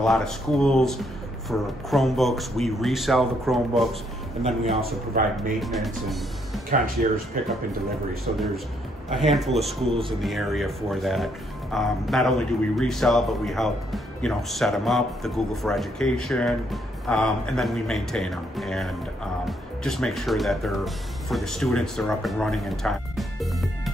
lot of schools for Chromebooks. We resell the Chromebooks, and then we also provide maintenance and concierge pickup and delivery. So there's a handful of schools in the area for that. Um, not only do we resell, but we help, you know, set them up, the Google for Education, um, and then we maintain them and um, just make sure that they're, for the students, they're up and running in time.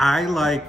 I like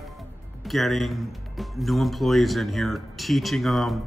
getting new employees in here, teaching them.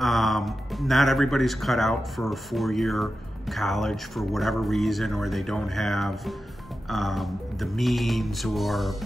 Um, not everybody's cut out for a four-year college for whatever reason, or they don't have um, the means or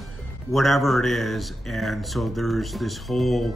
whatever it is. And so there's this whole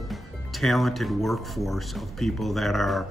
talented workforce of people that are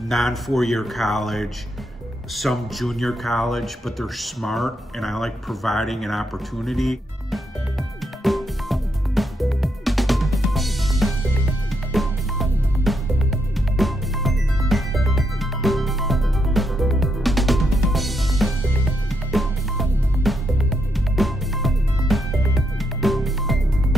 non four-year college, some junior college, but they're smart, and I like providing an opportunity.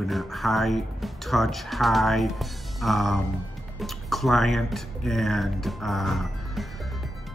In a high touch, high um, client and uh,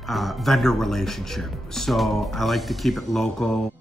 uh, vendor relationship. So I like to keep it local.